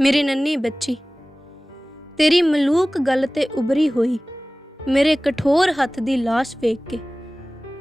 ਮੇਰੀ ਨੰਨੀ ਬੱਚੀ। ਤੇਰੀ ਮਲੂਕ ਗੱਲ ਤੇ ਉਭਰੀ ਹੋਈ। ਮੇਰੇ ਕਠੋਰ ਹੱਥ ਦੀ ਲਾਸ਼ ਵੇਖ ਕੇ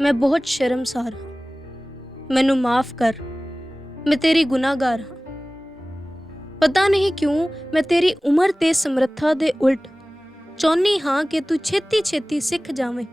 ਮੈਂ ਬਹੁਤ ਸ਼ਰਮਸਾਰ ਹਾਂ। ਮੈਨੂੰ ਮਾਫ ਕਰ, ਮੈਂ ਤੇਰੀ ਗੁਨਾਹਗਾਰ ਹਾਂ। ਪਤਾ ਨਹੀਂ ਕਿਉਂ ਮੈਂ ਤੇਰੀ ਉਮਰ ਤੇ ਸਮਰੱਥਾ ਦੇ ਉਲਟ ਚਾਹੁੰਦੀ ਹਾਂ ਕਿ ਤੂੰ ਛੇਤੀ ਛੇਤੀ ਸਿੱਖ ਜਾਵੇਂ।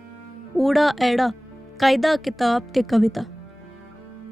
ਊੜਾ, ਐੜਾ, ਕਾਇਦਾ, ਕਿਤਾਬ ਤੇ ਕਵਿਤਾ।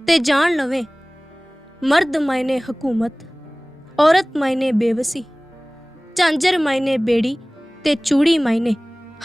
ਤੇ ਜਾਣ ਲਵੇਂ, ਮਰਦ ਮਾਇਨੇ ਹਕੂਮਤ ਔਰਤ ਮਾਇਨੇ ਬੇਵਸੀ, ਝਾਂਜਰ ਮਾਇਨੇ ਬੇੜੀ ਤੇ ਚੂੜੀ ਮਾਇਨੇ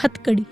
ਹੱਥਕੜੀ।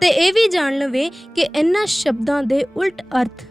ਤੇ ਇਹ ਵੀ ਜਾਣ ਲਵੇ ਕਿ ਇਹਨਾਂ ਸ਼ਬਦਾਂ ਦੇ ਉਲਟ ਅਰਥ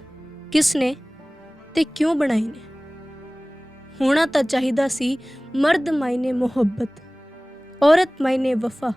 ਕਿਸ ਨੇ ਤੇ ਕਿਉਂ ਬਣਾਏ ਨੇ। ਹੋਣਾ ਤਾਂ ਚਾਹੀਦਾ ਸੀ ਮਰਦ ਮਾਇਨੇ ਮੁਹੱਬਤ, ਔਰਤ ਮਾਇਨੇ ਵਫਾ,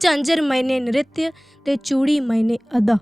ਝਾਂਜਰ ਮਾਇਨੇ ਨ੍ਰਿਤਯ ਤੇ ਚੂੜੀ ਮਾਇਨੇ ਅਦਾ।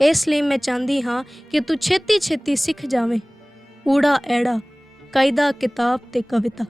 ਇਸ ਲਈ ਮੈਂ ਚਾਹੁੰਦੀ ਹਾਂ ਕਿ ਤੂੰ ਛੇਤੀ ਛੇਤੀ ਸਿੱਖ ਜਾਵੇਂ ਊੜਾ ਐੜਾ ਕਾਇਦਾ, ਕਿਤਾਬ ਤੇ ਕਵਿਤਾ।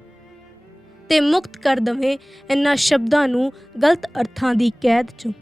ਤੇ ਮੁਕਤ ਕਰ ਦਵੇਂ ਇਹਨਾਂ ਸ਼ਬਦਾਂ ਨੂੰ ਗਲਤ ਅਰਥਾਂ ਦੀ ਕੈਦ ਚੋਂ,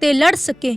ਤੇ ਲੜ ਸਕੇ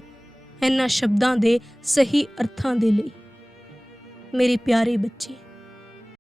ਇਹਨਾਂ ਸ਼ਬਦਾਂ ਦੇ ਸਹੀ ਅਰਥਾਂ ਦੇ ਲਈ। ਮੇਰੀ ਪਿਆਰੀ ਬੱਚੀ